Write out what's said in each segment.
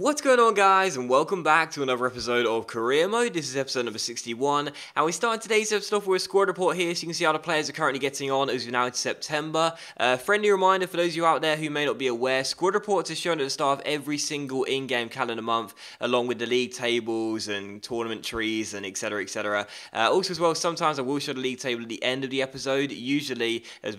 What's going on guys and welcome back to another episode of Career Mode. This is episode number 61 and we start today's episode off with a squad report here so you can see how the players are currently getting on as we're now into September. Uh, friendly reminder for those of you out there who may not be aware, squad reports are shown at the start of every single in-game calendar month along with the league tables and tournament trees and etc etc. Uh, also as well sometimes I will show the league table at the end of the episode usually as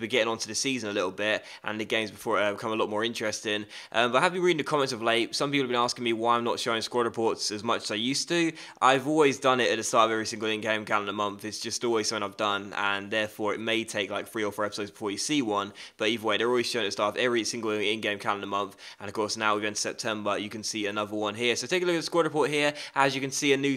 we're getting onto the season a little bit and the games before it uh, become a lot more interesting. Um, but I have been reading the comments of late. Some people have been asking asking me why I'm not showing squad reports as much as I used to. I've always done it at the start of every single in-game calendar month. It's just always something I've done, and therefore it may take like three or four episodes before you see one. But either way, they're always showing it at the start of every single in-game calendar month. And of course, now we're into September, you can see another one here. So take a look at the squad report here. As you can see, a new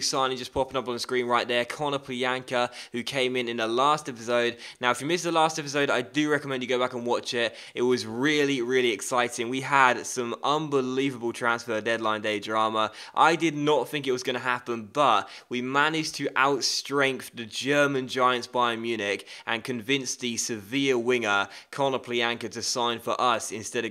signing just popping up on the screen right there, Konoplyanka, who came in in the last episode. Now, if you missed the last episode, I do recommend you go back and watch it. It was really, really exciting. We had some unbelievable transfer deadline day drama. I did not think it was going to happen, but we managed to outstrength the German giants Bayern Munich and convince the Sevilla winger Konoplyanka to sign for us instead of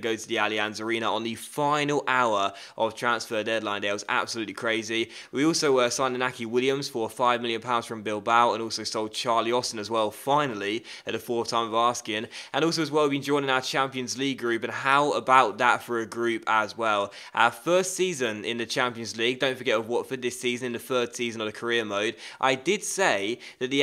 go to the Allianz Arena on the final hour of transfer deadline day. It was absolutely crazy. We also uh, signed Inaki Williams for £5 million from Bilbao and also sold Charlie Austin as well, finally, at the fourth time of asking. And also as well, we've been joining our Champions League group, and how about that for a group as well? Our first season in the Champions League. Don't forget of Watford this season in the third season of the career mode. I did say that the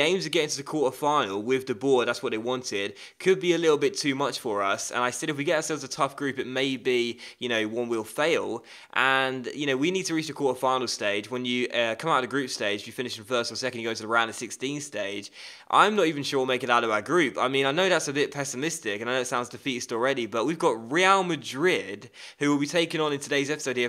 aims of getting to the quarter final with the board, that's what they wanted, could be a little bit too much for us. And I said if we get ourselves a tough group, it may be, you know, one will fail. And, you know, we need to reach the quarter final stage. When you uh, come out of the group stage, you finish in first or second, you go to the round of 16 stage. I'm not even sure we'll make it out of our group. I mean, I know that's a bit pessimistic and I know it sounds defeatist already, but we've got Real Madrid, who will be taking on in today's episode here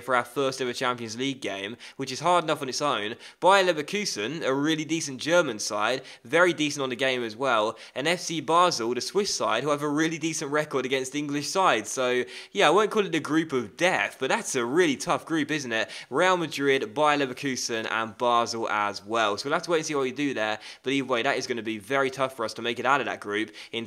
for our first ever Champions League game, which is hard enough on its own. Bayer Leverkusen, a really decent German side, very decent on the game as well, and FC Basel, the Swiss side, who have a really decent record against English sides. So, yeah, I won't call it the group of death, but that's a really tough group, isn't it? Real Madrid, Bayer Leverkusen, and Basel as well. So we'll have to wait and see what we do there, but either way, that is going to be very tough for us to make it out of that group in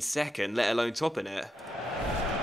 second, let alone topping it.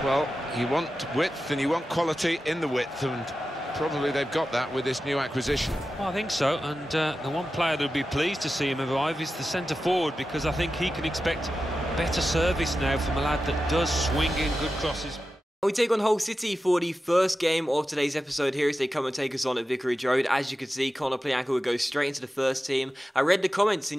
Well, you want width and you want quality in the width, and probably they've got that with this new acquisition. Well, I think so, and uh, the one player that would be pleased to see him arrive is the centre forward, because I think he can expect better service now from a lad that does swing in good crosses. We take on Hull City for the first game of today's episode here as they come and take us on at Vicarage Road. As you can see, Konoplyanka would go straight into the first team. I read the comments in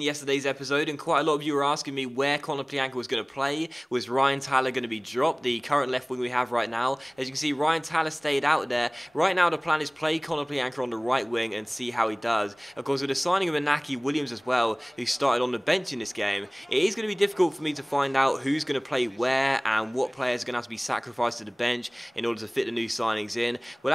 yesterday's episode and quite a lot of you were asking me where Konoplyanka was going to play. Was Ryan Tyler going to be dropped, the current left wing we have right now? As you can see, Ryan Tyler stayed out there. Right now the plan is play Konoplyanka on the right wing and see how he does. Of course, with the signing of Inaki Williams as well, who started on the bench in this game, it is going to be difficult for me to find out who's going to play where and what players are going to have to be sacrificed to the bench in order to fit the new signings in. We'll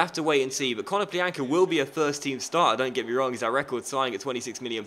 have to wait and see, but Konoplyanka will be a first team starter, don't get me wrong, he's our record signing at £26 million.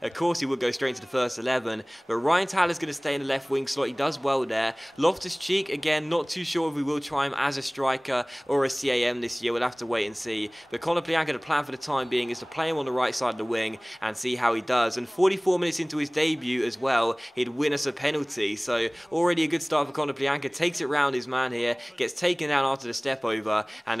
Of course, he would go straight into the first 11, but Ryan Tyler's going to stay in the left wing slot, he does well there. Loftus Cheek, again, not too sure if we will try him as a striker or a CAM this year, we'll have to wait and see. But Konoplyanka, the plan for the time being is to play him on the right side of the wing and see how he does. And 44 minutes into his debut as well, he'd win us a penalty. So already a good start for Konoplyanka. Takes it round his man here, gets taken down after the step over, and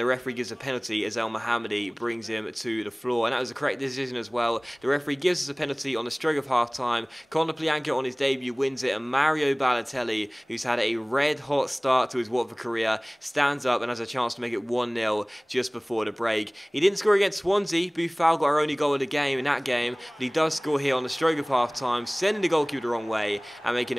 the referee gives a penalty as El Mohammadi brings him to the floor. And that was the correct decision as well. The referee gives us a penalty on the stroke of half time. Konoplyanka on his debut wins it, and Mario Balotelli, who's had a red hot start to his Watford career, stands up and has a chance to make it 1 0 just before the break. He didn't score against Swansea. Boufal got our only goal of the game in that game, but he does score here on the stroke of half time, sending the goalkeeper the wrong way and making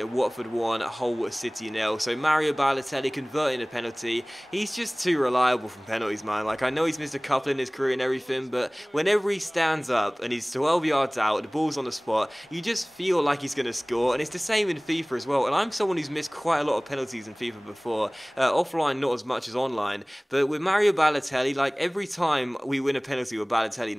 it Watford 1, Hull City nil. So Mario Balotelli converting a penalty. He's just too reliable from penalties, man. Like, I know he's missed a couple in his career and everything, but whenever he stands up and he's 12 yards out, the ball's on the spot, you just feel like he's going to score. And it's the same in FIFA as well. And I'm someone who's missed quite a lot of penalties in FIFA before. Uh, offline, not as much as online. But with Mario Balotelli, like, every time we win a penalty with Balotelli in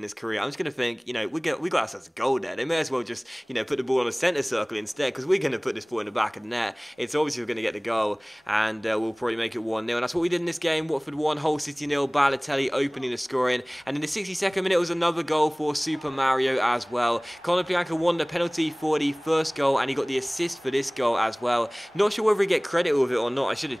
this career, I'm just going to think, you know, we got, we got ourselves a goal there. They may as well just, you know, put the ball on the centre circle instead, because we're going to put this ball in the back of the net. It's obviously we're going to get the goal, and uh, we'll probably make it 1-0. 1-0. That's what we did in this game. Watford won, Hull City nil. Balotelli opening the scoring. And in the 62nd minute it was another goal for Super Mario as well. Conor Konoplyanka won the penalty for the first goal and he got the assist for this goal as well. Not sure whether he get credit with it or not. I should have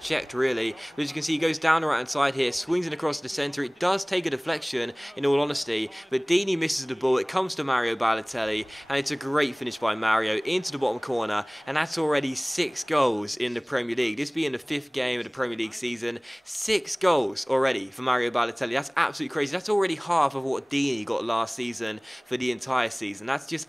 checked really. But as you can see, he goes down the right hand side here, swings it across the centre. It does take a deflection in all honesty. But Deeney misses the ball. It comes to Mario Balotelli and it's a great finish by Mario into the bottom corner. And that's already six goals in the Premier League. This being the fifth game of the Premier League season. Six goals already for Mario Balotelli. That's absolutely crazy. That's already half of what Deeney got last season for the entire season. That's just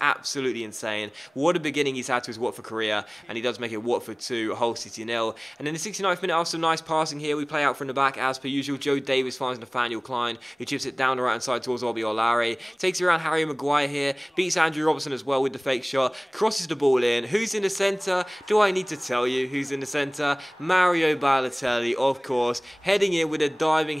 absolutely insane. What a beginning he's had to his Watford career, and he does make it Watford 2, Hull City nil. And in the 69th minute, after some nice passing here, we play out from the back as per usual. Joe Davis finds Nathaniel Clyne, who chips it down the right hand side towards Obi Olare. Takes it around Harry Maguire here, beats Andrew Robertson as well with the fake shot, crosses the ball in. Who's in the centre? Do I need to tell you who's in the centre? Mario Balotelli, of course, heading in with a diving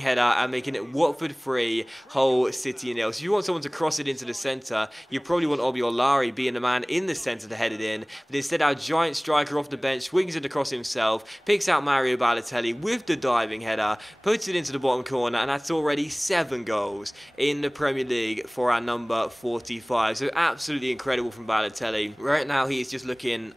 header and making it Watford 3, Hull City nil. So if you want someone to cross it into the centre, you probably want Obi Olari being the man in the centre to head it in. But instead, our giant striker off the bench swings it across himself, picks out Mario Balotelli with the diving header, puts it into the bottom corner, and that's already seven goals in the Premier League for our number 45. So absolutely incredible from Balotelli. Right now, he is just looking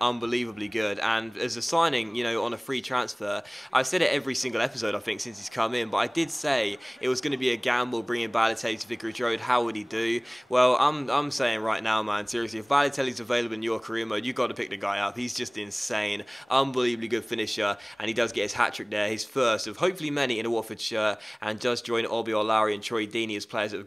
unbelievably good. And as a signing, you know, on a free transfer, I've said it every single episode, I think, since he's come in, but I did say it was going to be a gamble bringing Balotelli to Vicarage Road. How would he do? Well, I'm, I'm saying right now, man, seriously, if Balotelli's available in your career mode, you've got to pick the guy up. He's just insane. Unbelievably good finisher, and he does get his hat trick there, his first of hopefully many in a Watford shirt, and does join Obi Olari and Troy Deeney as players that have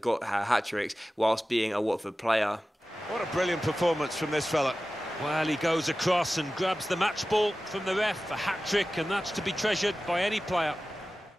got hat tricks whilst being a Watford player. What a brilliant performance from this fella. Well, he goes across and grabs the match ball from the ref, a hat-trick, and that's to be treasured by any player.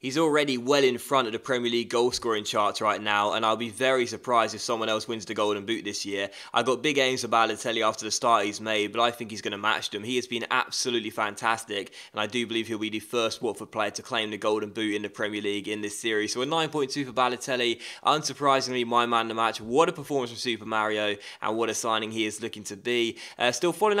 He's already well in front of the Premier League goal scoring charts right now, and I'll be very surprised if someone else wins the Golden Boot this year. I've got big aims for Balotelli after the start he's made, but I think he's going to match them. He has been absolutely fantastic, and I do believe he'll be the first Watford player to claim the Golden Boot in the Premier League in this series. So a 9.2 for Balotelli, unsurprisingly, my man the match. What a performance from Super Mario, and what a signing he is looking to be. Uh, still following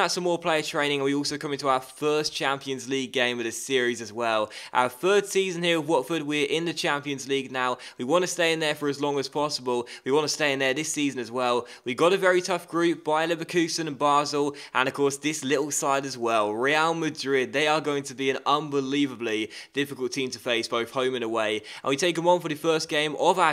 out some more player training, and we also come into our first Champions League game of the series as well. Our third season here Watford. We're in the Champions League now. We want to stay in there for as long as possible. We want to stay in there this season as well. We got a very tough group Bayer Leverkusen and Basel, and of course this little side as well, Real Madrid. They are going to be an unbelievably difficult team to face, both home and away. And we take them on for the first game of our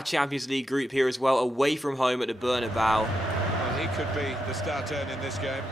Champions League group here as well, away from home at the Bernabeu. Well, he could be the star turn in this game.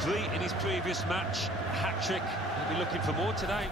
Three in his previous match, hat trick. He'll be looking for more today.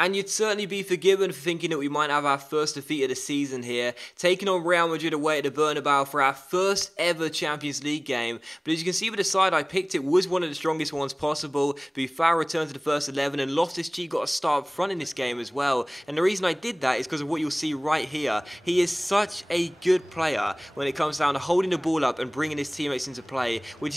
And you'd certainly be forgiven for thinking that we might have our first defeat of the season here, taking on Real Madrid away at the Bernabeu for our first ever Champions League game. But as you can see with the side I picked, it was one of the strongest ones possible. Boufal returned to the first 11 and Loftus-Cheek got a start up front in this game as well. And the reason I did that is because of what you'll see right here. He is such a good player when it comes down to holding the ball up and bringing his teammates into play, which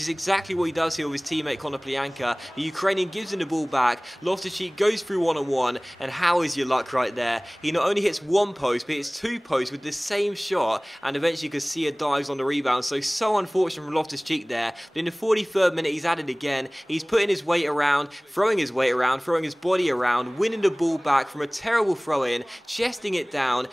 is exactly what he does here with his teammate Konoplyanka. The Ukrainian gives him the ball back, Loftus-Cheek goes through one-on-one, -on -one, and how is your luck right there? He not only hits one post, but hits two posts with the same shot, and eventually Casilla dives on the rebound. So, so unfortunate from Loftus Cheek there. But in the 43rd minute, he's added again. He's putting his weight around, throwing his weight around, throwing his body around, winning the ball back from a terrible throw in, chesting it down,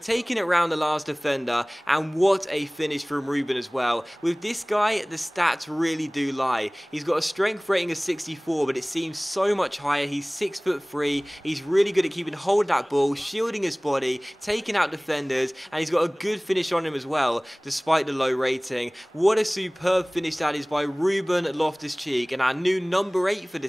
taking it around the last defender, and what a finish from Ruben as well. With this guy, the stats really do lie. He's got a strength rating of 64, but it seems so much higher. He's six foot three. He's really good at keeping hold that ball, shielding his body, taking out defenders, and he's got a good finish on him as well, despite the low rating. What a superb finish that is by Ruben Loftus-Cheek, and our new number 8 for the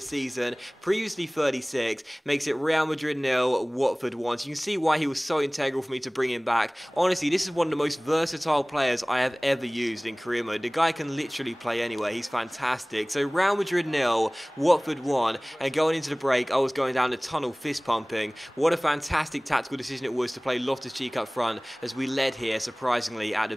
season, previously 36, makes it Real Madrid nil, Watford 1. So you can see why he was so integral for me to bring him back. Honestly, this is one of the most versatile players I have ever used in career mode. The guy can literally play anywhere. He's fantastic. So Real Madrid nil, Watford 1, and going into the break, I was going down the tunnel fist pumping. What a fantastic tactical decision it was to play Loftus-Cheek up front as we led here, surprisingly, at the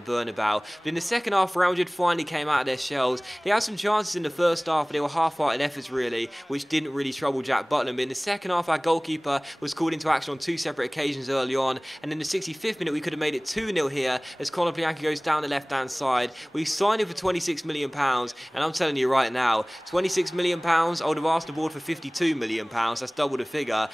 Bernabeu. But in the second half, Real Madrid finally came out of their shells. They had some chances in the first half, but they were half-hearted efforts, really, which didn't really trouble Jack Butland. But in the second half, our goalkeeper was called into action on two separate occasions early on. And in the 65th minute, we could have made it 2-0 here as Conor Konoplyanka goes down the left-hand side. We signed him for £26 million, and I'm telling you right now, £26 million, I would have asked the board for £52 million. That's double the figure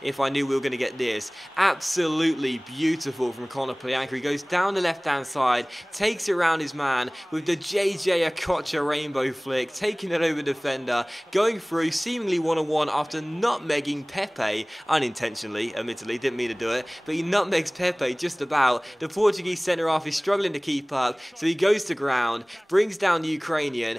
if I knew idea we were going to get this. Absolutely beautiful from Konoplyanka. He goes down the left-hand side, takes it around his man with the JJ Okocha rainbow flick, taking it over defender, going through seemingly one-on-one after nutmegging Pepe, unintentionally, admittedly, didn't mean to do it, but he nutmegs Pepe just about. The Portuguese centre-half is struggling to keep up, so he goes to ground, brings down the Ukrainian,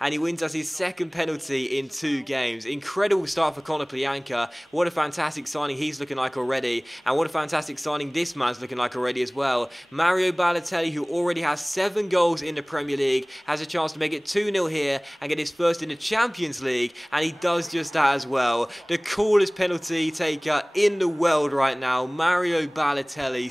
and he wins us his second penalty in two games. Incredible start for Konoplyanka. What a fantastic signing he's looking like already, and what a fantastic signing this man's looking like already as well. Mario Balotelli, who already has seven goals in the Premier League, has a chance to make it 2-0 here and get his first in the Champions League, and he does just that as well. The coolest penalty taker in the world right now, Mario Balotelli,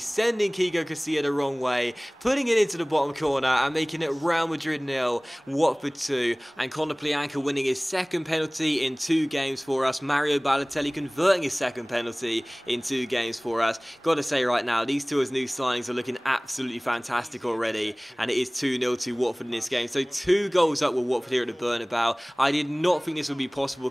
sending Kiko Casilla the wrong way, putting it into the bottom corner and making it Real Madrid nil, Watford 2, and Konoplyanka winning his second penalty in two games for us, Mario Balotelli converting his second penalty in two games for us. Gotta say right now, these two as new signings are looking absolutely fantastic already, and it is 2-0 to Watford in this game. So two goals up with Watford here at the Bernabeu. I did not think this would be possible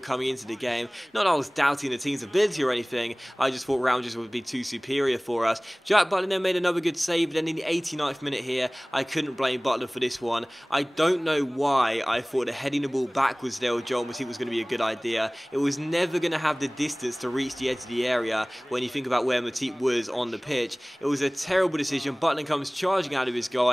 coming into the game. Not that I was doubting the team's ability or anything, I just thought Rangers would be too superior for us. Jack Butland then made another good save, then in the 89th minute here, I couldn't blame Butland for this one. I don't know why I thought heading the ball backwards there with Joel Matip was going to be a good idea. It was never going to have the distance to reach the edge of the area when you think about where Matip was on the pitch. It was a terrible decision. Butland comes charging out of his goal,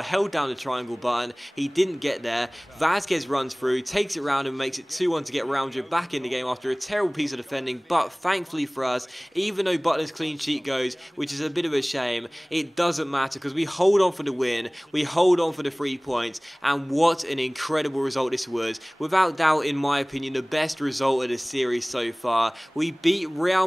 held down the triangle button. He didn't get there. Vasquez runs through, takes it round and makes it 2-1 to get Roundger back in the game after a terrible piece of defending. But thankfully for us, even though Butland's clean sheet goes, which is a bit of a shame, it doesn't matter because we hold on for the win. We hold on for the three points. And what an incredible result this was. Without doubt, in my opinion, the best result of the series so far. We beat Real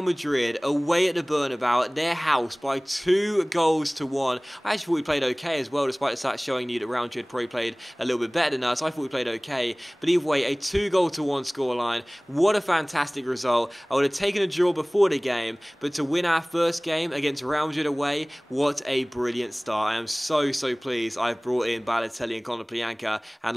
Madrid away at the Bernabeu at their house by two goals to one. I actually thought we played okay as well, despite the stats showing you that Real Madrid probably played a little bit better than us. I thought we played okay. But either way, a two goal to one scoreline. What a fantastic result. I would have taken a draw before the game, but to win our first game against Madrid away, what a brilliant start. I am so, so pleased I've brought in Balotelli and Konoplyanka and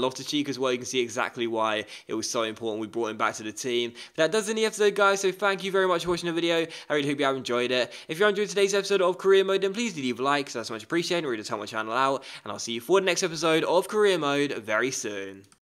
Loftus-Cheek as well. You can see exactly why it was so important we brought him back to the team. But that does end the episode, guys, so thank you very much for watching the video. I really hope you enjoyed it. If you enjoyed today's episode of Career Mode, then please do leave a like, so that's much appreciated. It really does help my channel out. And I'll see you for the next episode of Career Mode very soon.